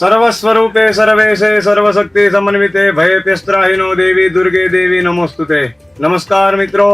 સર્વ સ્વરૂપે સર્વેશે સર્વશક્તિ સમન્વિતે ભય પેસ્ત્રાહીનો દેવી દુર્ગે દેવી નમોસ્તુતે નમસ્કાર મિત્રો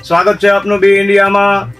સ્વાગત છે આપનું બી ઇન્ડિયામાં।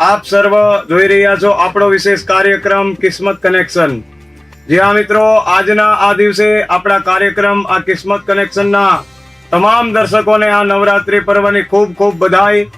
આપ સર્વ જોઈ રહ્યા છો આપણો વિશેષ કાર્યક્રમ કિસ્મત કનેક્શન। જી હા મિત્રો, આજના આ દિવસે આપણા કાર્યક્રમ આ કિસ્મત કનેક્શનના તમામ દર્શકોને આ નવરાત્રી પર્વની ખૂબ ખૂબ બધાઈ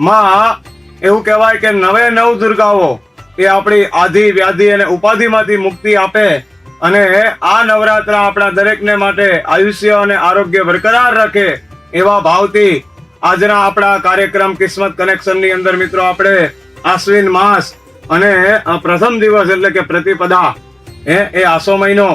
માં એવું કહેવાય કે નવે નવ દુર્ગાઓ એ આપણી આધિ, વ્યાધિ અને ઉપાધિમાંથી મુક્તિ આપે અને આ નવરાત્રા આપણા દરેકને માટે આયુષ્ય અને આરોગ્ય બરકરાર રાખે એવા ભાવથી આજના આપણા કાર્યક્રમ કિસ્મત કનેક્શનની અંદર મિત્રો આપણે આશ્વિન માસ અને પ્રથમ દિવસ એટલે કે પ્રતિપદા એ એ આસો મહિનો.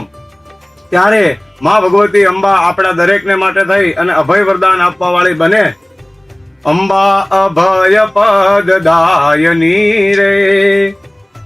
ત્યારે મા ભગવતી અંબા આપણા દરેકને માટે થઈ અને અભય વરદાન આપવા વાળી બને. અંબા અભય પદ દાયની રે.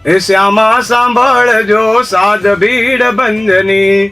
એ શ્યામા સાંભળજો સાધ ભીડ બંધની.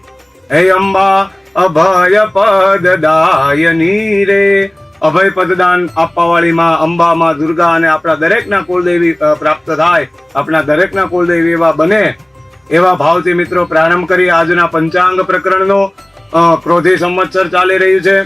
હે અંબા અભય પદ દાયની રે. અભય પદદાન આપવા વાળી માં અંબા માં દુર્ગા અને આપણા દરેકના કુલદેવી પ્રાપ્ત થાય. આપણા દરેકના કુલદેવી એવા બને. એવા ભાવથી મિત્રો પ્રારંભ કરી આજના પંચાંગ પ્રકરણનો. ક્રોધી સંવત્સર ચાલી રહ્યું છે.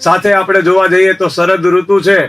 સાથે આપણે જોવા જઈએ તો શરદ ઋતુ છે.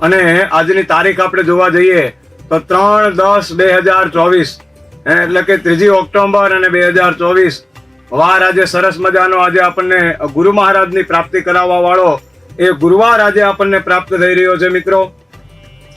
અને આજની તારીખ આપણે જોવા જઈએ તો ત્રણ દસ બે હજાર ચોવીસ. એટલે કે ત્રીજી ઓક્ટોબર અને બે હજાર ચોવીસ. વાર આજે સરસ મજાનો આજે આપણને ગુરુ મહારાજની પ્રાપ્તિ કરાવવા વાળો એ ગુરુવાર આજે આપણને પ્રાપ્ત થઈ રહ્યો છે મિત્રો.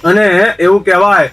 અને એવું કહેવાય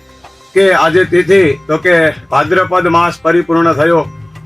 કે આજે તિથિ, તો કે ભાદ્રપદ માસ પરિપૂર્ણ થયો.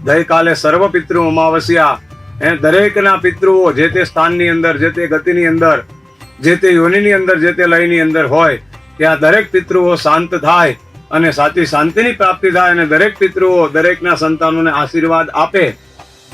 ગઈકાલે સર્વ પિતૃ અમાવસ્યા. એ દરેકના પિતૃઓ જે તે સ્થાનની અંદર, જે તે ગતિની અંદર, જે તે યોનિની અંદર, જે તે લયની અંદર હોય ત્યાં દરેક પિતૃઓ શાંત થાય અને સાચી શાંતિની પ્રાપ્તિ થાય અને દરેક પિતૃઓ દરેકના સંતાનોને આશીર્વાદ આપે.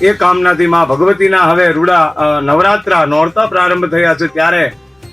એ કામનાથી માં ભગવતીના હવે રૂડા નવરાત્રા નોરતા પ્રારંભ થયા છે ત્યારે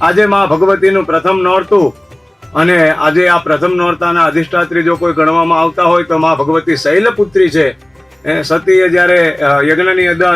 આજે માં ભગવતીનું પ્રથમ નોરતું અને આજે આ પ્રથમ નોરતાના અધિષ્ઠાત્રી જો કોઈ ગણવામાં આવતા હોય તો માં ભગવતી શૈલપુત્રી છે. સતીએ જ્યારે યજ્ઞની અંદર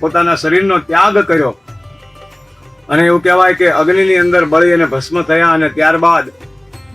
પોતાના શરીરનો ત્યાગ કર્યો અને એવું કહેવાય કે અગ્નિની અંદર બળી અને ભસ્મ થયા અને ત્યારબાદ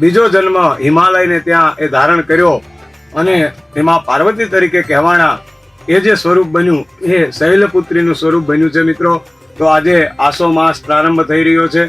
બીજો જન્મ હિમાલયને ત્યાં એ ધારણ કર્યો અને એમાં પાર્વતી તરીકે કહેવાના એ જે સ્વરૂપ બન્યું, એ શૈલપુત્રીનું સ્વરૂપ બન્યું છે મિત્રો. તો આજે આસો માસ પ્રારંભ થઈ રહ્યો છે.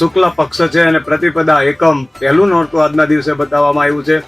શુક્લ પક્ષ છે અને પ્રતિપદા એકમ પહેલું નોરતું આજના દિવસે બતાવવામાં આવ્યું છે.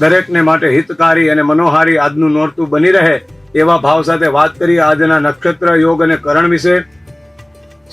દરેકને માટે હિતકારી અને મનોહારી આજનું નોરતું બની રહે એવા ભાવ સાથે વાત કરી આજના નક્ષત્ર યોગ અને કરણ વિશે.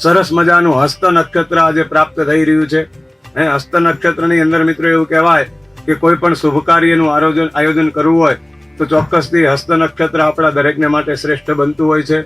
સરસ મજાનું હસ્ત નક્ષત્ર આજે પ્રાપ્ત થઈ રહ્યું છે. એ હસ્ત નક્ષત્રની અંદર મિત્રો એવું કહેવાય કે કોઈ પણ શુભ કાર્યનું આયોજન આયોજન કરવું હોય, તો ચોક્કસથી હસ્ત નક્ષત્ર આપણા દરેકને માટે શ્રેષ્ઠ બનતું હોય છે.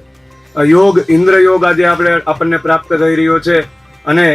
યોગ, ઇન્દ્ર યોગ આજે આપણે આપણને પ્રાપ્ત થઈ રહ્યો છે. અને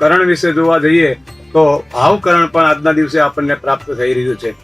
કરણ વિશે જોવા જઈએ, તો ભાવકરણ પણ આજના દિવસે આપણને પ્રાપ્ત થઈ રહ્યું છે.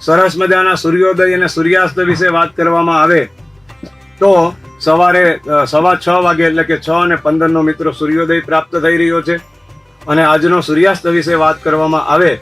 સરસ મજાના સૂર્યોદય અને સૂર્યાસ્ત વિશે વાત કરવામાં આવે, તો સવારે સવા છ વાગે એટલે કે છ અને પંદરનો મિત્રો સૂર્યોદય પ્રાપ્ત થઈ રહ્યો છે. અને આજનો સૂર્યાસ્ત વિશે વાત કરવામાં આવે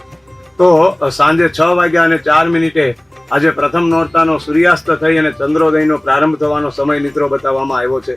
તો સાંજે છ વાગ્યા અને ચાર મિનિટે આજે પ્રથમ નોરતાનો સૂર્યાસ્ત થઈ અને ચંદ્રોદયનો પ્રારંભ થવાનો સમય મિત્રો બતાવવામાં આવ્યો છે.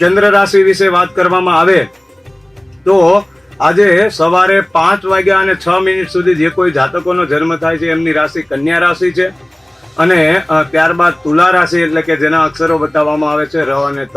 ચંદ્ર રાશિ વિશે વાત કરવામાં આવે તો, આજે સવારે પાંચ વાગ્યા અને છ મિનિટ સુધી જે કોઈ જાતકોનો જન્મ થાય છે એમની રાશિ કન્યા રાશિ છે અને ત્યારબાદ તુલા રાશિ એટલે કે જેના અક્ષરો બતાવવામાં આવે છે ર અને ત.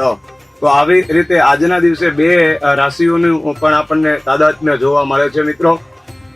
તો આવી રીતે આજના દિવસે બે રાશિઓનું પણ આપણને તાદાત્મ્ય જોવા મળે છે, મિત્રો.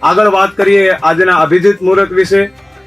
આગળ વાત કરીએ આજના અભિજીત મુહૂર્ત વિશે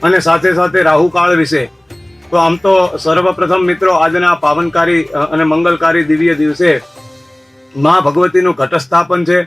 અને સાથે સાથે રાહુકાળ વિશે. તો આમ તો સર્વપ્રથમ મિત્રો આજના પાવનકારી અને મંગલકારી દિવ્ય દિવસે મા ભગવતીનું ઘટસ્થાપન છે.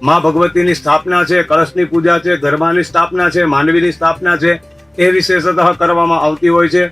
મા ભગવતીની સ્થાપના છે, કળશની પૂજા છે, ગરબાની સ્થાપના છે, માંડવીની સ્થાપના છે, એ વિશેષતઃ કરવામાં આવતી હોય છે.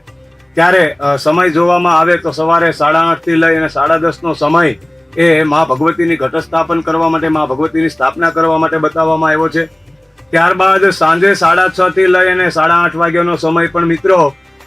ત્યારે સમય જોવામાં આવે તો સવારે સાડા આઠથી લઈ અને સાડા દસ નો સમય એ મા ભગવતીની ઘટસ્થાપન કરવા માટે, મા ભગવતીની સ્થાપના કરવા માટે બતાવવામાં આવ્યો છે. ત્યારબાદ સાંજે સાડા છ થી લઈ અને સાડા આઠ વાગ્યાનો સમય પણ મિત્રો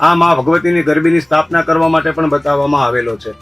આ મા ભગવતીની ગરબીની સ્થાપના કરવા માટે પણ બતાવવામાં આવેલો છે.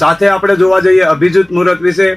સાથે આપણે જોવા જઈએ અભિજીત મુહૂર્ત વિશે,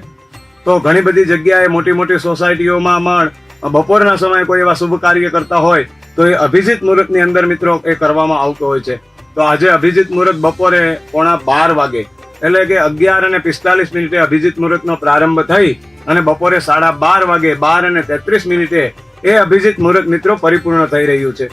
તો ઘણી બધી જગ્યાએ મોટી મોટી સોસાયટીઓમાં પણ બપોરના સમયે કોઈ એવા શુભ કાર્ય કરતા હોય, તો એ અભિજીત મુહૂર્તની અંદર મિત્રો એ કરવામાં આવતો હોય છે. તો આજે અભિજીત મુહૂર્ત બપોરે પોણા બાર વાગે. એટલે કે અગિયાર અને પિસ્તાલીસ મિનિટે અભિજીત મુહૂર્તનો પ્રારંભ થઈ અને બપોરે સાડા બાર વાગે, બાર અને તેત્રીસ મિનિટે એ અભિજીત મુહૂર્ત મિત્રો પરિપૂર્ણ થઈ રહ્યું છે.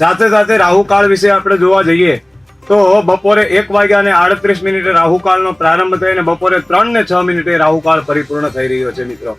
સાથે સાથે રાહુકાળ વિશે આપણે જોવા જઈએ તો બપોરે એક વાગ્યા અને આડત્રીસ મિનિટે રાહુકાળનો પ્રારંભ થઈને બપોરે ત્રણ ને છ મિનિટે રાહુકાળ પરિપૂર્ણ થઈ રહ્યો છે મિત્રો.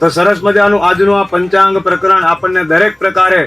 તો સરસ મજાનું આજનું આ પંચાંગ પ્રકરણ આપણને દરેક પ્રકારે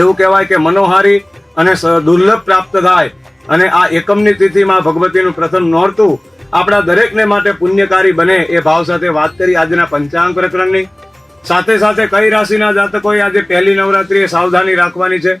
એવું કહેવાય કે મનોહારી અને દુર્લભ પ્રાપ્ત થાય. અને આ એકમની તિથિમાં ભગવતીનું પ્રથમ નોરતું આપણા દરેકને માટે પુણ્યકારી બને એ ભાવ સાથે વાત કરી આજના પંચાંગ પ્રકરણની. સાથે સાથે કઈ રાશિના જાતકોએ આજે પહેલી નવરાત્રિએ સાવધાની રાખવાની છે?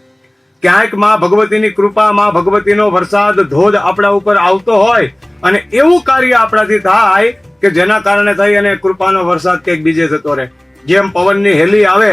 ક્યાંકમાં ભગવતીની કૃપા, માં ભગવતીનો વરસાદ, ધોધ આપણા ઉપર આવતો હોય અને એવું કાર્ય આપણાથી થાય કે જેના કારણે થઈ અને કૃપાનો વરસાદ કંઈક બીજે થતો રહે. જેમ પવનની હેલી આવે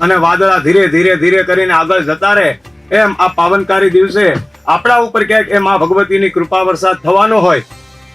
અને વાદળા ધીરે ધીરે ધીરે કરીને આગળ જતા રહે એમ આ પાવનકારી દિવસે આપણા ઉપર ક્યાંક એ માં ભગવતીની કૃપા વરસાદ થવાનો હોય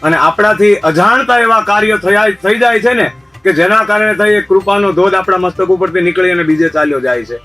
અને આપણાથી અજાણતા એવા કાર્યો થયા થઈ જાય છે ને, કે જેના કારણે થઈ એ કૃપાનો ધોધ આપણા મસ્તક ઉપરથી નીકળી અને બીજે ચાલ્યો જાય છે.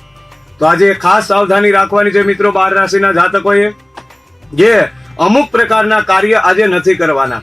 તો આજે ખાસ સાવધાની રાખવાની છે મિત્રો બાર રાશિના જાતકોએ, જે અમુક પ્રકારના કાર્ય આજે નથી કરવાના.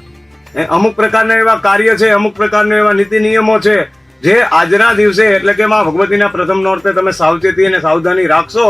અમુક પ્રકારના એવા કાર્ય છે, અમુક પ્રકારના એવા નીતિ નિયમો છે જે આજના દિવસે એટલે કે માં ભગવતીના પ્રથમ નોરતે તમે સાવચેતી અને સાવધાની રાખશો,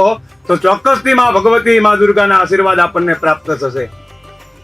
તો ચોક્કસથી માં ભગવતી માં દુર્ગાના આશીર્વાદ આપણને પ્રાપ્ત થશે.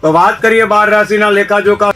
તો વાત કરીએ બાર રાશિના લેખાજોખા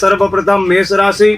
સર્વપ્રથમ મેષ રાશિ.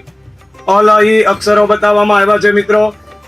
અલહી અક્ષરો બતાવવામાં આવ્યા છે મિત્રો.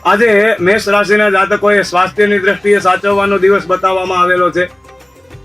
આજે મેષ રાશિના જાતકોએ સ્વાસ્થ્યની દ્રષ્ટિએ સાચવવાનો દિવસ બતાવવામાં આવેલો છે.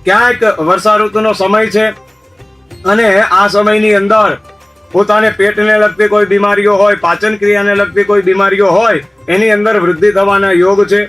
ક્યાંક વર્ષા ઋતુનો સમય છે અને આ સમયની અંદર પોતાને પેટને લગતી કોઈ બીમારીઓ હોય પાચન ક્રિયાને લગતી કોઈ બીમારીઓ હોય, એની અંદર વૃદ્ધિ થવાના યોગ છે.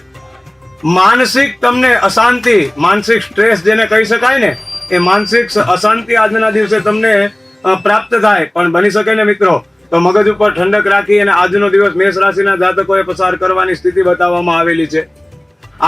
માનસિક તમને અશાંતિ, માનસિક સ્ટ્રેસ જેને કહી શકાય ને, એ માનસિક અશાંતિ આજના દિવસે તમને પ્રાપ્ત થાય. પણ બની શકે ને મિત્રો, તો મગજ ઉપર ઠંડક રાખી અને આજનો દિવસ મેષ રાશિના જાતકોએ પસાર કરવાની સ્થિતિ બતાવવામાં આવેલી છે.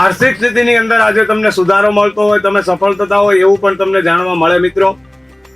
આર્થિક સ્થિતિની અંદર આજે તમને સુધારો મળતો હોય, તમે સફળ થતા હોય એવું પણ તમને જાણવા મળે મિત્રો.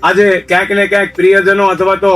આજે ક્યાંક ને ક્યાંક પ્રિયજનો અથવા તો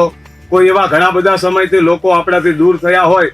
કોઈ એવા ઘણા બધા સમયથી લોકો આપણાથી દૂર થયા હોય,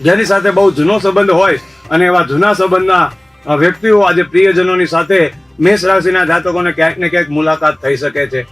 જેની સાથે બહુ જૂનો સંબંધ હોય અને એવા જૂના સંબંધના વ્યક્તિઓ આજે પ્રિયજનોની સાથે મેષ રાશિના જાતકોને ક્યાંક ને ક્યાંક મુલાકાત થઈ શકે છે.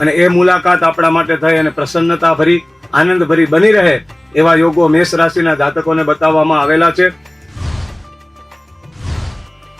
અને એ મુલાકાત આપણા માટે થઈ અને પ્રસન્નતા ભરી આનંદ ભરી બની રહે એવા યોગો મેષ રાશિના જાતકોને બતાવવામાં આવેલા છે.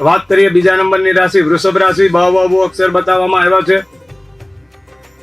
વાત કરીએ બીજા નંબરની રાશિ, વૃષભ રાશિ બહુ અક્ષર બતાવવામાં આવ્યા છે.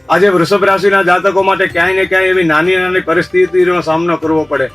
આજે વૃષભ રાશિના જાતકો માટે ક્યાંય ને ક્યાંય એવી નાની નાની પરિસ્થિતિનો સામનો કરવો પડે?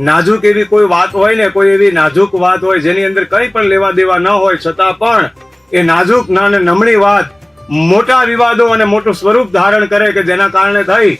નાજુક એવી કોઈ વાત હોય ને, કોઈ એવી નાજુક વાત હોય જેની અંદર કંઈ પણ લેવા દેવા ન હોય, છતાં પણ એ નાજુક ના અને નમણી વાત મોટા વિવાદો અને મોટું સ્વરૂપ ધારણ કરે કે જેના કારણે થઈ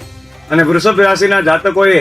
અને વૃષભ રાશિના જાતકોએ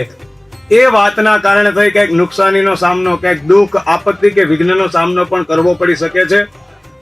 એ વાતના કારણે થઈ ક્યાંક નુકસાનીનો સામનો, ક્યાંક દુઃખ, આપત્તિ કે વિઘ્નનો સામનો પણ કરવો પડી શકે છે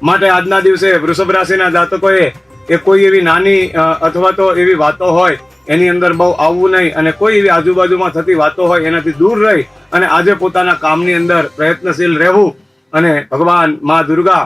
માટે આજના દિવસે વૃષભ રાશિના જાતકોએ એ કોઈ એવી નાની અથવા તો એવી વાતો હોય, એની અંદર બહુ આવવું નહીં અને કોઈ એવી આજુબાજુમાં થતી વાતો હોય એનાથી દૂર રહી અને આજે પોતાના કામની અંદર પ્રયત્નશીલ રહેવું અને ભગવાન મા દુર્ગા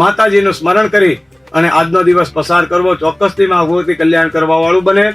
માતાજીનું સ્મરણ કરી અને આજનો દિવસ પસાર કરવો ચોક્કસથી મા ભગવતી કલ્યાણ કરવા વાળું બને.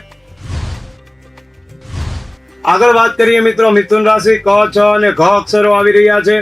આગળ વાત કરીએ મિત્રો, મિથુન રાશિ ક, છ અને ઘ અક્ષરો આવી રહ્યા છે.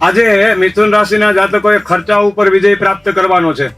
આજે મિથુન રાશિના જાતકોએ ખર્ચા ઉપર વિજય પ્રાપ્ત કરવાનો છે.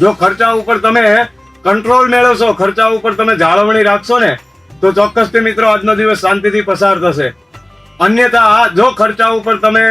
જો ખર્ચા ઉપર તમે કંટ્રોલ મેળવશો, ખર્ચા ઉપર તમે જાળવણી રાખશો ને, તો ચોક્કસથી મિત્રો આજનો દિવસ શાંતિથી પસાર થશે. અન્યથા, જો ખર્ચા ઉપર તમે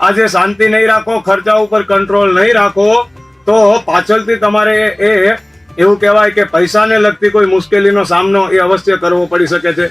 આજે શાંતિ નહીં રાખો, ખર્ચા ઉપર કંટ્રોલ નહીં રાખો, તો પાછળથી તમારે એ એવું કહેવાય કે પૈસાને લગતી કોઈ મુશ્કેલીનો સામનો એ અવશ્ય કરવો પડી શકે છે.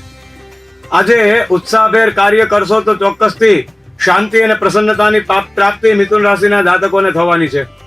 આજે ઉત્સાહભેર કાર્ય કરશો તો ચોક્કસથી શાંતિ અને પ્રસન્નતાની પ્રાપ- પ્રાપ્તિ મિથુન રાશિના જાતકોને થવાની છે.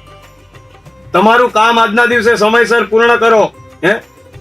તમારું કામ આજના દિવસે સમયસર પૂર્ણ કરો, હે?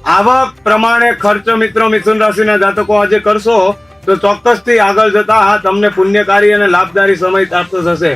આવક પ્રમાણે ખર્ચ મિત્રો મિથુન રાશિના જાતકો આજે કરશો, તો ચોક્કસથી આગળ જતા તમને પુણ્યકારી અને લાભદારી સમય પ્રાપ્ત થશે.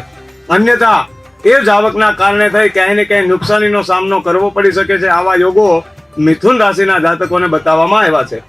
અન્યથા, એ જ આવકના કારણે થઈ ક્યાંય ને ક્યાંય નુકસાનીનો સામનો કરવો પડી શકે છે આવા યોગો મિથુન રાશિના જાતકોને બતાવવામાં આવ્યા છે.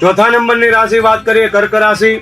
ચોથા નંબરની રાશિ વાત કરીએ કર્ક રાશિ.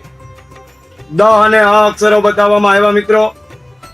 દ અને અ અક્ષરો બતાવવામાં આવ્યા મિત્રો.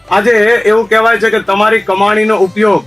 આજે એવું કહેવાય છે કે તમારી કમાણીનો ઉપયોગ,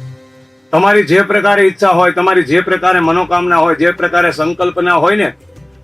તમારી જે પ્રકારે ઈચ્છા હોય, તમારી જે પ્રકારે મનોકામના હોય, જે પ્રકારે સંકલ્પના હોય ને,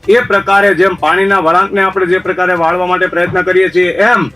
એ પ્રકારે જેમ પાણીના વળાંકને આપણે જે પ્રકારે વાળવા માટે પ્રયત્ન કરીએ છીએ, એમ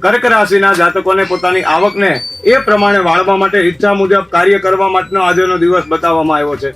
કર્ક રાશિના જાતકોને પોતાની આવકને એ પ્રમાણે વાળવા માટે ઈચ્છા મુજબ કાર્ય કરવા માટેનો આજનો દિવસ બતાવવામાં આવ્યો છે.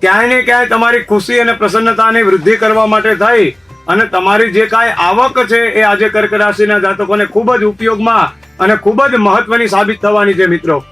ક્યાંય ને ક્યાંય તમારી ખુશી અને પ્રસન્નતાની વૃદ્ધિ કરવા માટે થઈ અને તમારી જે કાંઈ આવક છે એ આજે કર્ક રાશિના જાતકોને ખૂબ જ ઉપયોગમાં અને ખૂબ જ મહત્વની સાબિત થવાની છે મિત્રો.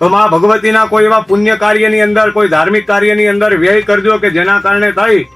તો માં ભગવતીના કોઈ એવા પુણ્ય કાર્યની અંદર, કોઈ ધાર્મિક કાર્યની અંદર વ્યય કરજો કે જેના કારણે થઈ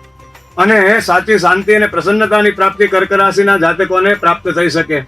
અને સાચી શાંતિ અને પ્રસન્નતાની પ્રાપ્તિ કર્ક રાશિના જાતકોને પ્રાપ્ત થઈ શકે.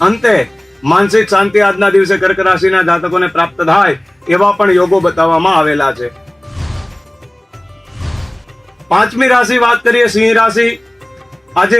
અંતે, માનસિક શાંતિ આજના દિવસે કર્ક રાશિના જાતકોને પ્રાપ્ત થાય એવા પણ યોગો બતાવવામાં આવેલા છે. પાંચમી રાશિ વાત કરીએ, સિંહ રાશિ. આજે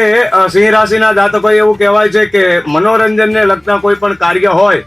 સિંહ રાશિના જાતકો એવું કહેવાય છે કે મનોરંજનને લગતા કોઈ પણ કાર્ય હોય,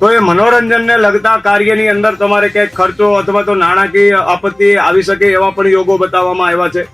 તો એ મનોરંજનને લગતા કાર્યની અંદર તમારે ક્યાંક ખર્ચો અથવા તો નાણાકીય આપત્તિ આવી શકે એવા પણ યોગો બતાવવામાં આવ્યા છે.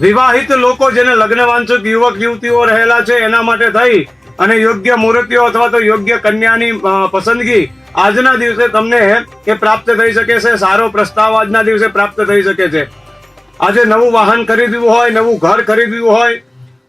વિવાહિત લોકો જેને લગ્નવાંછક યુવક, યુવતીઓ રહેલા છે, એના માટે થઈ અને યોગ્ય મૂર્તિઓ અથવા તો યોગ્ય કન્યાની પસંદગી આજના દિવસે તમને એ પ્રાપ્ત થઈ શકે છે, સારો પ્રસ્તાવ આજના દિવસે પ્રાપ્ત થઈ શકે છે. આજે નવું વાહન ખરીદવું હોય, નવું ઘર ખરીદવું હોય,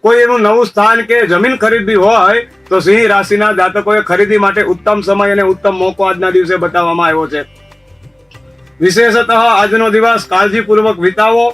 કોઈ એનું નવું સ્થાન કે જમીન ખરીદવી હોય, તો સિંહ રાશિના જાતકોએ ખરીદી માટે ઉત્તમ સમય અને ઉત્તમ મોકો આજના દિવસે બતાવવામાં આવ્યો છે. વિશેષતઃ આજનો દિવસ કાળજીપૂર્વક વિતાવો,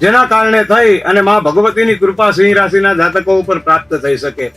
જેના કારણે થઈ અને માં ભગવતીની કૃપા સિંહ રાશિના જાતકો ઉપર પ્રાપ્ત થઈ શકે.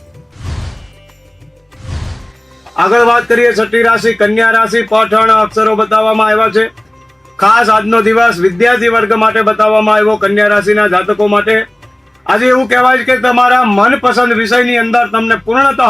આગળ વાત કરીએ, છઠ્ઠી રાશિ, કન્યા રાશિ, પઠણ અક્ષરો બતાવવામાં આવ્યા છે. ખાસ આજનો દિવસ વિદ્યાર્થી વર્ગ માટે બતાવવામાં આવ્યો, કન્યા રાશિના જાતકો માટે. આજે એવું કહેવાય કે તમારા મનપસંદ વિષયની અંદર તમને પૂર્ણતઃ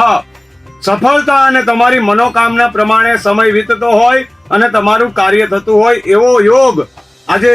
સફળતા અને તમારી મનોકામના પ્રમાણે સમય વીતતો હોય અને તમારું કાર્ય થતું હોય એવો યોગ આજે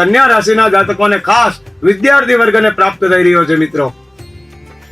કન્યા રાશિના જાતકોને ખાસ વિદ્યાર્થી વર્ગને પ્રાપ્ત થઈ રહ્યો છે, મિત્રો.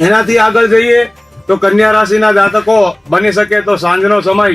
એનાથી આગળ જઈએ તો કન્યા રાશિના જાતકો બની શકે તો સાંજનો સમય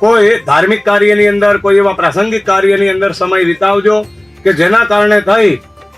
કોઈ ધાર્મિક કાર્યની અંદર, કોઈ એવા પ્રાસંગિક કાર્યની અંદર સમય વિતાવજો કે જેના કારણે થઈ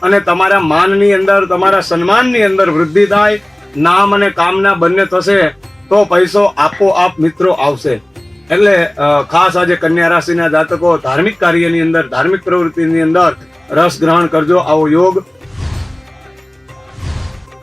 અને તમારા માનની અંદર, તમારા સન્માનની અંદર વૃદ્ધિ થાય, નામ અને કામના બંને થશે, તો પૈસો આપોઆપ મિત્રો આવશે. એટલે ખાસ આજે કન્યા રાશિના જાતકો ધાર્મિક કાર્યની અંદર, ધાર્મિક પ્રવૃત્તિની અંદર રસ ગ્રહણ કરજો આવો યોગ.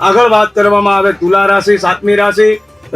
આગળ વાત કરવામાં આવે તુલા રાશિ, સાતમી રાશિ.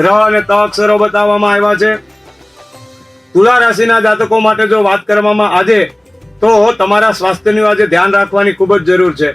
ર અને ત અક્ષરો બતાવવામાં આવ્યા છે. તુલા રાશિના જાતકો માટે જો વાત કરવામાં આજે, તો તમારા સ્વાસ્થ્યનું આજે ધ્યાન રાખવાની ખૂબ જ જરૂર છે.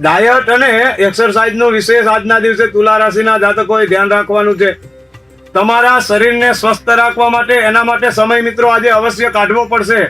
ડાયટ અને એક્સરસાઇઝનો વિશેષ આજના દિવસે તુલા રાશિના જાતકોએ ધ્યાન રાખવાનું છે. તમારા શરીરને સ્વસ્થ રાખવા માટે, એના માટે સમય મિત્રો આજે અવશ્ય કાઢવો પડશે.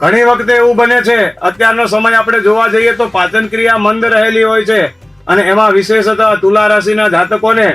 ઘણી વખતે એવું બને છે, અત્યારનો સમય આપણે જોવા જઈએ તો પાચન ક્રિયા મંદ રહેલી હોય છે. અને એમાં વિશેષતઃ તુલા રાશિના જાતકોને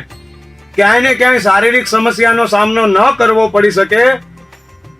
ક્યાંય ને ક્યાંય શારીરિક સમસ્યાનો સામનો ન કરવો પડી શકે.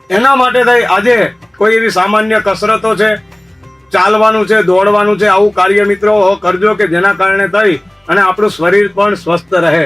એના માટે થઈ આજે કોઈ એવી સામાન્ય કસરતો છે, ચાલવાનું છે, દોડવાનું છે, આવું કાર્ય મિત્રો કરજો કે જેના કારણે થઈ અને આપણું શરીર પણ સ્વસ્થ રહે.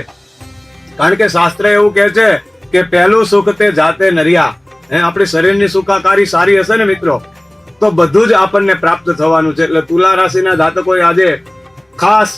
કારણ કે શાસ્ત્ર એવું કહે છે કે પહેલું સુખ તે જાતે નર્યા. હે, આપણી શરીરની સુખાકારી સારી હશે ને મિત્રો? તો બધું જ આપણને પ્રાપ્ત થવાનું છે. એટલે તુલા રાશિના જાતકોએ આજે ખાસ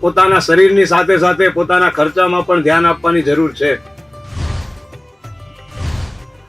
પોતાના શરીરની સાથે સાથે પોતાના ખર્ચામાં પણ ધ્યાન આપવાની જરૂર છે.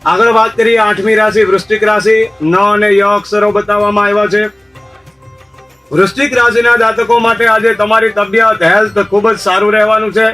આગળ વાત કરીએ આઠમી રાશિ, વૃશ્ચિક રાશિ. ન અને ય અક્ષરો બતાવવામાં આવ્યા છે. વૃશ્ચિક રાશિના જાતકો માટે આજે તમારી તબિયત હેલ્થ ખૂબ જ સારું રહેવાનું છે.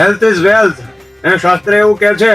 હેલ્થ ઇઝ વેલ્થ એ શાસ્ત્ર એવું કહે છે.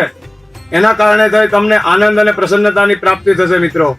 એના કારણે થઈ તમને આનંદ અને પ્રસન્નતાની પ્રાપ્તિ થશે, મિત્રો.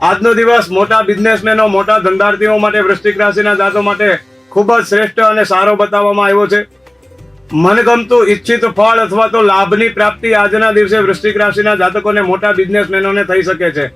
આજનો દિવસ મોટા બિઝનેસમેનો મોટા ધંધાર્થીઓ માટે વૃશ્ચિક રાશિના જાતો માટે ખૂબ જ શ્રેષ્ઠ અને સારો બતાવવામાં આવ્યો છે. મનગમતું ઈચ્છિત ફળ અથવા તો લાભની પ્રાપ્તિ આજના દિવસે વૃશ્ચિક રાશિના જાતકોને મોટા બિઝનેસમેનોને થઈ શકે છે.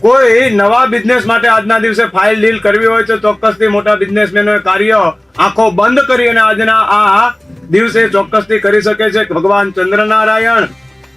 કોઈ નવા બિઝનેસ માટે આજના દિવસે ફાઇલ ડીલ કરવી હોય તો ચોક્કસથી મોટા બિઝનેસમેનોએ કાર્ય આંખો બંધ કરી અને આજના આ દિવસે ચોક્કસથી કરી શકે છે. ભગવાન ચંદ્રનારાયણ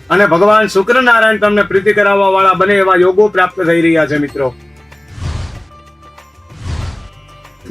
અને ભગવાન શુક્રનારાયણ તમને પ્રીતિ કરાવવા વાળા બને એવા યોગો પ્રાપ્ત થઈ રહ્યા છે મિત્રો.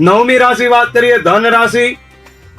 નવમી રાશિ વાત કરીએ, ધન રાશિ.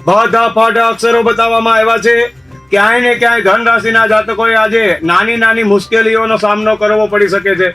બધા ફાટા અક્ષરો બતાવવામાં આવ્યા છે. ક્યાંય ને ક્યાંય ધન રાશિના જાતકોએ આજે નાની નાની મુશ્કેલીઓનો સામનો કરવો પડી શકે છે.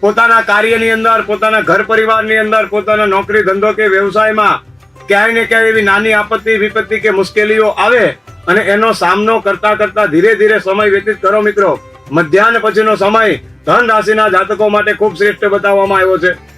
પોતાના કાર્યની અંદર, પોતાના ઘર પરિવારની અંદર, પોતાના નોકરી ધંધો કે વ્યવસાયમાં ક્યાંય ને ક્યાંય એવી નાની આપત્તિ, વિપત્તિ કે મુશ્કેલીઓ આવે અને એનો સામનો કરતા કરતા ધીરે ધીરે સમય વ્યતીત કરો મિત્રો. મધ્યાહન પછીનો સમય ધન રાશિના જાતકો માટે ખૂબ શ્રેષ્ઠ બતાવવામાં આવ્યો છે.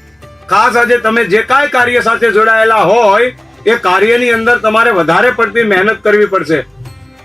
ખાસ આજે તમે જે કાંઈ કાર્ય સાથે જોડાયેલા હોય, એ કાર્યની અંદર તમારે વધારે પડતી મહેનત કરવી પડશે.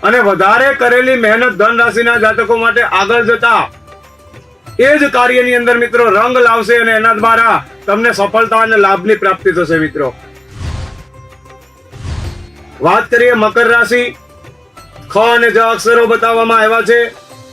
અને વધારે કરેલી મહેનત ધન રાશિના જાતકો માટે આગળ જતા, એ જ કાર્યની અંદર મિત્રો રંગ લાવશે અને એના દ્વારા તમને સફળતા અને લાભની પ્રાપ્તિ થશે મિત્રો. વાત કરીએ મકર રાશિ, ખ અને જ અક્ષરો બતાવવામાં આવ્યા છે.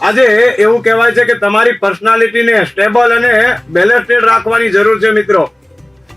આજે એવું કહેવાય છે કે તમારી પર્સનાલિટીને સ્ટેબલ અને બેલેન્સડ રાખવાની જરૂર છે મિત્રો.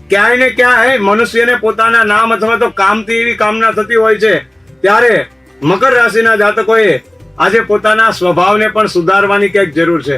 ક્યાંય ને ક્યાં હે, મનુષ્યને પોતાના નામ અથવા તો કામથી એવી કામના થતી હોય છે, ત્યારે મકર રાશિના જાતકોએ આજે પોતાના સ્વભાવને પણ સુધારવાની ક્યાંક જરૂર છે.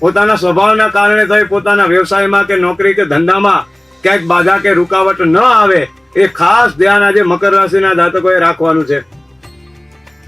પોતાના સ્વભાવના કારણે થઈ પોતાના વ્યવસાયમાં કે નોકરી કે ધંધામાં ક્યાંક બાધા કે રૂકાવટ ન આવે, એ ખાસ ધ્યાન આજે મકર રાશિના જાતકોએ રાખવાનું છે.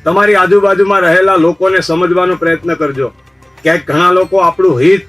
તમારી આજુબાજુમાં રહેલા લોકોને સમજવાનો પ્રયત્ન કરજો. ક્યાંક ઘણા લોકો આપણું હિત,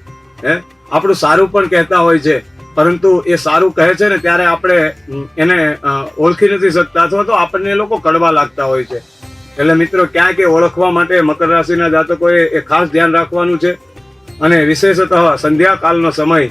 હે, આપણું સારું પણ કહેતા હોય છે. પરંતુ એ સારું કહે છે ને, ત્યારે આપણે એને ઓળખી નથી શકતા અથવા તો આપણને એ લોકો કડવા લાગતા હોય છે. એટલે મિત્રો, ક્યાંક એ ઓળખવા માટે મકર રાશિના જાતકોએ એ ખાસ ધ્યાન રાખવાનું છે. અને વિશેષતઃ સંધ્યાકાલનો સમય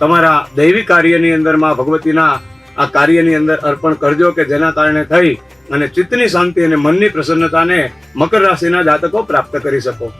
તમારા દૈવી કાર્યની અંદરમાં ભગવતીના આ કાર્યની અંદર અર્પણ કરજો કે જેના કારણે થઈ અને ચિત્તની શાંતિ અને મનની પ્રસન્નતાને મકર રાશિના જાતકો પ્રાપ્ત કરી શકો.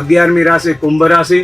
અગિયારમી રાશિ કુંભ રાશિ.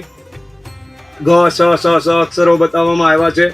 ગ, સ સ સ અક્ષરો બતાવવામાં આવ્યા છે.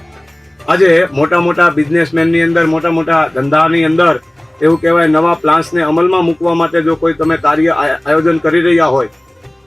આજે મોટા મોટા બિઝનેસમેનની અંદર, મોટા મોટા ધંધાની અંદર, એવું કહેવાય, નવા પ્લાન્સને અમલમાં મૂકવા માટે જો કોઈ તમે કાર્ય આયોજન કરી રહ્યા હોય,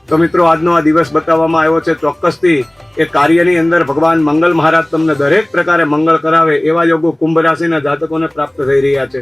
તો મિત્રો આજનો આ દિવસ બતાવવામાં આવ્યો છે. ચોક્કસથી એ કાર્યની અંદર ભગવાન મંગલ મહારાજ તમને દરેક પ્રકારે મંગળ કરાવે એવા યોગો કુંભ રાશિના જાતકોને પ્રાપ્ત થઈ રહ્યા છે.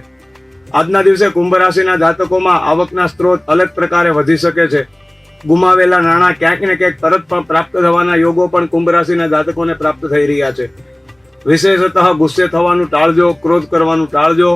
આજના દિવસે કુંભ રાશિના જાતકોમાં આવકના સ્ત્રોત અલગ પ્રકારે વધી શકે છે. ગુમાવેલા નાણાં ક્યાંક ને ક્યાંક તરત પણ પ્રાપ્ત થવાના યોગો પણ કુંભ રાશિના જાતકોને પ્રાપ્ત થઈ રહ્યા છે. વિશેષતઃ ગુસ્સે થવાનું ટાળજો, ક્રોધ કરવાનું ટાળજો.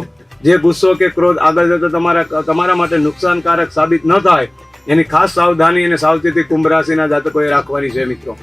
જે ગુસ્સો કે ક્રોધ આગળ જતા તમારા તમારા માટે નુકસાનકારક સાબિત ન થાય, એની ખાસ સાવધાની અને સાવચેતી કુંભ રાશિના જાતકોએ રાખવાની છે મિત્રો.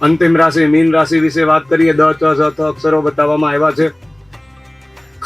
અંતિમ રાશિ, મીન રાશિ વિશે વાત કરીએ, દ, ચ અક્ષરો બતાવવામાં આવ્યા છે.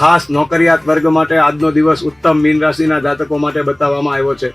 ખાસ નોકરિયાત વર્ગ માટે આજનો દિવસ ઉત્તમ મીન રાશિના જાતકો માટે બતાવવામાં આવ્યો છે.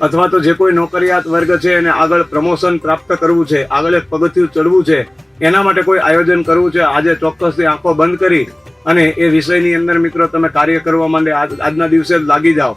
અથવા તો જે કોઈ નોકરિયાત વર્ગ છે એને આગળ પ્રમોશન પ્રાપ્ત કરવું છે આગળ એક પગથિયું ચડવું છે એના માટે કોઈ આયોજન કરવું છે આજે ચોક્કસથી આંખો બંધ કરી અને એ વિષયની અંદર મિત્રો તમે કાર્ય કરવા માંડે આજ- આજના દિવસે જ લાગી જાઓ.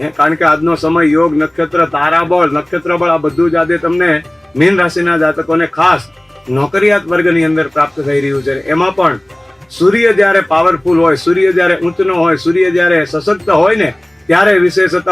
હે, કારણ કે આજનો સમય યોગ નક્ષત્ર તારાબળ નક્ષત્ર બળ આ બધું જ આજે તમને મીન રાશિના જાતકોને ખાસ નોકરિયાત વર્ગની અંદર પ્રાપ્ત થઈ રહ્યું છે. એમાં પણ સૂર્ય જ્યારે પાવરફુલ હોય, સૂર્ય જ્યારે ઊંચનો હોય, સૂર્ય જ્યારે સશક્ત હોય ને, ત્યારે વિશેષતઃ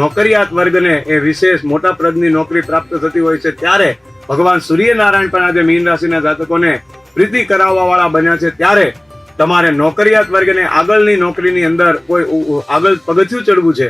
નોકરિયાત વર્ગને એ વિશેષ મોટા પદની નોકરી પ્રાપ્ત થતી હોય છે. ત્યારે ભગવાન સૂર્યનારાયણ પણ આજે મીન રાશિના જાતકોને પ્રીતિ કરાવવા વાળા બન્યા છે. ત્યારે તમારે નોકરિયાત વર્ગને આગળની નોકરીની અંદર કોઈ આગળ પગથિયું ચડવું છે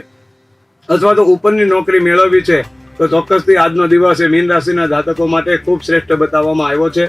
અથવા તો ઉપરની નોકરી મેળવવી છે, તો ચોક્કસથી આજનો દિવસ એ મીન રાશિના જાતકો માટે ખૂબ શ્રેષ્ઠ બતાવવામાં આવ્યો છે.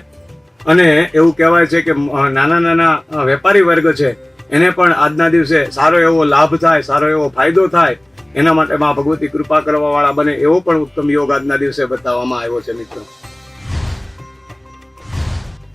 અને એવું કહેવાય છે કે નાના નાના વેપારી વર્ગ છે, એને પણ આજના દિવસે સારો એવો લાભ થાય, સારો એવો ફાયદો થાય, એના માટે માં ભગવતી કૃપા કરવા વાળા બને, એવો પણ ઉત્તમ યોગ આજના દિવસે બતાવવામાં આવ્યો છે મિત્રો.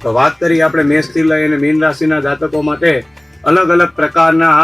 તો વાત કરી આપણે મેષથી લઈ અને મીન રાશિના જાતકો માટે, અલગ અલગ પ્રકારના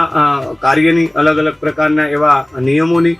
કાર્યની, અલગ અલગ પ્રકારના એવા નિયમોની,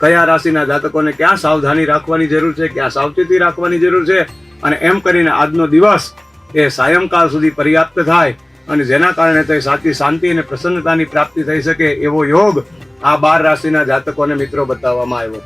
કયા રાશિના જાતકોને ક્યાં સાવધાની રાખવાની જરૂર છે, ક્યાં સાવચેતી રાખવાની જરૂર છે, અને એમ કરીને આજનો દિવસ એ સાયંકાળ સુધી પર્યાપ્ત થાય અને જેના કારણે તે સાચી શાંતિ અને પ્રસન્નતાની પ્રાપ્તિ થઈ શકે એવો યોગ આ બાર રાશિના જાતકોને મિત્રો બતાવવામાં આવ્યો.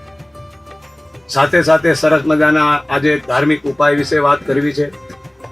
સાથે સાથે સરસ મજાના આજે ધાર્મિક ઉપાય વિશે વાત કરવી છે.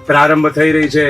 પ્રારંભ થઈ રહી છે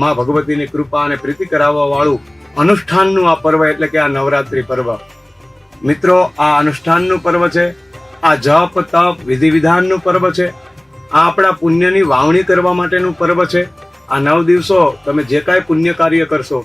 મા ભગવતીની કૃપા અને પ્રીતિ કરાવવા વાળું અનુષ્ઠાનનું આ પર્વ એટલે કે આ નવરાત્રિ પર્વ. મિત્રો, આ અનુષ્ઠાનનું પર્વ છે, આ જપ, તપ, વિધિ વિધાનનું પર્વ છે, આ આપણા પુણ્યની વાવણી કરવા માટેનું પર્વ છે આ નવ દિવસો તમે જે કાંઈ પુણ્ય કાર્ય કરશો,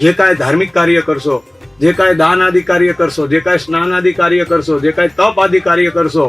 જે કાંઈ ધાર્મિક કાર્ય કરશો, જે કાંઈ દાન આદિ કાર્ય કરશો, જે કાંઈ સ્નાન આદિ કાર્ય કરશો, જે કાંઈ તપ આદિ કાર્ય કરશો,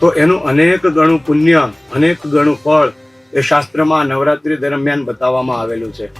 તો એનું અનેક ગણું પુણ્ય, અનેક ગણું ફળ એ શાસ્ત્રમાં નવરાત્રી દરમિયાન બતાવવામાં આવેલું છે.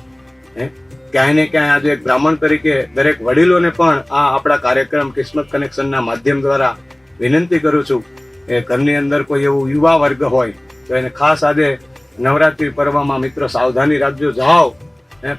હે? ક્યાંય ને ક્યાંય આજે એક બ્રાહ્મણ તરીકે દરેક વડીલોને પણ આ આપણા કાર્યક્રમ કિસ્મત કનેક્શનના માધ્યમ દ્વારા વિનંતી કરું છું. એ ઘરની અંદર કોઈ એવું યુવા વર્ગ હોય, તો એને ખાસ આજે નવરાત્રી પર્વમાં મિત્રો સાવધાની રાખજો, જાઓ.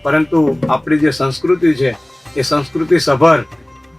પરંતુ આપણી જે સંસ્કૃતિ છે, એ સંસ્કૃતિ સભર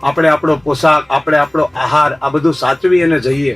આપણે આપણો પોશાક, આપણે આપણો આહાર, આ બધું સાચવી અને જઈએ.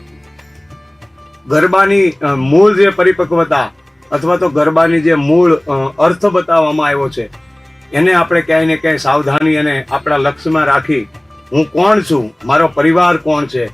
ગરબાની મૂળ જે પરિપક્વતા અથવા તો ગરબાની જે મૂળ અર્થ બતાવવામાં આવ્યો છે, એને આપણે ક્યાંય ને ક્યાંય સાવધાની અને આપણા લક્ષ્યમાં રાખી હું કોણ છું, મારો પરિવાર કોણ છે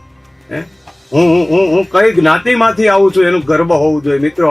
હું હું હું કઈ જ્ઞાતિમાંથી આવું છું, એનું ગર્વ હોવું જોઈએ. મિત્રો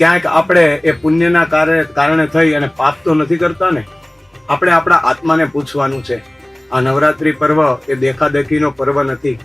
ક્યાંક આપણે એ પુણ્યના કારણે થઈ અને પાપ તો નથી કરતા ને, આપણે આપણા આત્માને પૂછવાનું છે. આ નવરાત્રિ પર્વ એ દેખાદેખીનો પર્વ નથી?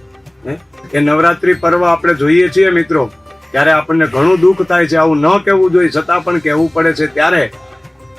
એ નવરાત્રિ પર્વ આપણે જોઈએ છીએ મિત્રો, ત્યારે આપણને ઘણું દુઃખ થાય છે, આવું ન કહેવું જોઈએ, છતાં પણ કહેવું પડે છે ત્યારે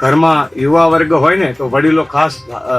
ઘરમાં યુવા વર્ગ હોય ને, તો વડીલો ખાસ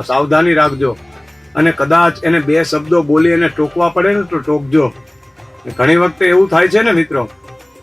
સાવધાની રાખજો. અને કદાચ એને બે શબ્દો બોલી એને ટોકવા પડે ને, તો ટોકજો. ઘણી વખતે એવું થાય છે ને મિત્રો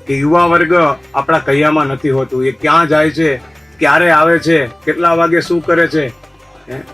કે યુવા વર્ગ આપણા કહ્યામાં નથી હોતું. એ ક્યાં જાય છે? ક્યારે આવે છે? કેટલા વાગે શું કરે છે?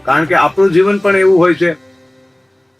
કારણ કે આપણું જીવન પણ એવું હોય છે.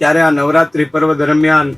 ત્યારે આ નવરાત્રિ પર્વ દરમિયાન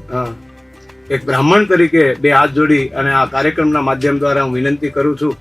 એક બ્રાહ્મણ તરીકે બે હાથ જોડી અને આ કાર્યક્રમના માધ્યમ દ્વારા હું વિનંતી કરું છું,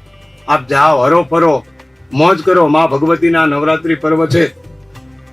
આપ જાઓ, હરો ફરો, મોજ કરો, મા ભગવતીના નવરાત્રિ પર્વ છે.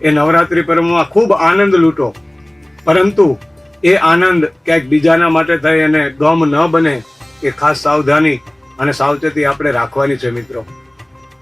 એ નવરાત્રિ પર્વમાં ખૂબ આનંદ લૂંટો. પરંતુ એ આનંદ ક્યાંક બીજાના માટે થઈ અને ગમ ન બને. એ ખાસ સાવધાની અને સાવચેતી આપણે રાખવાની છે મિત્રો.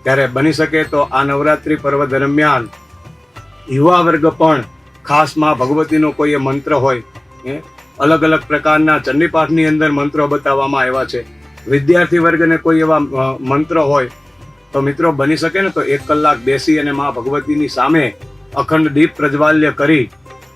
ત્યારે બની શકે તો આ નવરાત્રિ પર્વ દરમિયાન યુવા વર્ગ પણ ખાસમાં ભગવતીનો કોઈ એ મંત્ર હોય અલગ અલગ પ્રકારના ચંડીપાઠની અંદર મંત્રો બતાવવામાં આવ્યા છે. વિદ્યાર્થી વર્ગને કોઈ એવા મંત્ર હોય, તો મિત્રો બની શકે ને તો એક કલાક બેસી અને મા ભગવતીની સામે અખંડ દીપ પ્રજ્વાલ્ય કરી,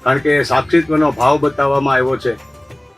કારણ કે સાક્ષીત્વનો ભાવ બતાવવામાં આવ્યો છે.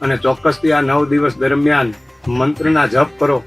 અને ચોક્કસથી આ નવ દિવસ દરમિયાન મંત્રના જપ કરો,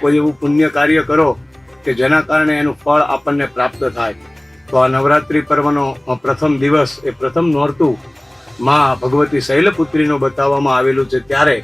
કોઈ એવું પુણ્ય કાર્ય કરો કે જેના કારણે એનું ફળ આપણને પ્રાપ્ત થાય. તો આ નવરાત્રિ પર્વનો પ્રથમ દિવસ એ પ્રથમ નોરતું માં ભગવતી શૈલપુત્રીનું બતાવવામાં આવેલું છે ત્યારે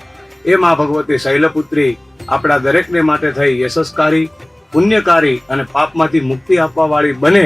એ માં ભગવતી શૈલપુત્રી આપણા દરેકને માટે થઈ યશસ્કારી, પુણ્યકારી અને પાપમાંથી મુક્તિ આપવાવાળી બને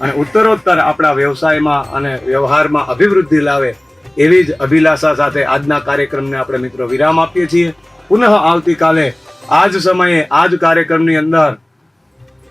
અને ઉત્તરોત્તર આપણા વ્યવસાયમાં અને વ્યવહારમાં અભિવૃદ્ધિ લાવે એવી જ અભિલાષા સાથે આજના કાર્યક્રમને આપણે મિત્રો વિરામ આપીએ છીએ. પુનઃ આવતીકાલે આ જ સમયે આ જ કાર્યક્રમની અંદર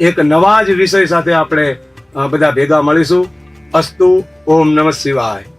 એક નવા જ વિષય સાથે આપણે બધા ભેગા મળીશું. અસ્તુ, ઓમ નમઃ શિવાય.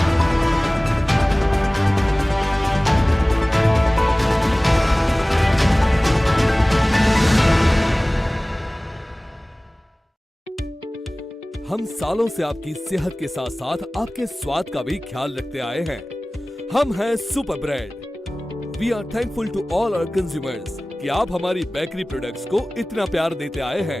सालों से आपकी सेहत के साथ साथ आपके स्वाद का भी ख्याल रखते आए हैं। हम हैं super brand we are thankful to all our consumers कि आप हमारी बेकरी प्रोडक्ट्स को इतना प्यार देते आए हैं।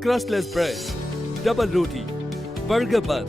क्रस्टलेस ब्रेड डबल रोटी बर्गर बन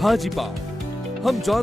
भाजी पाव हम जॉन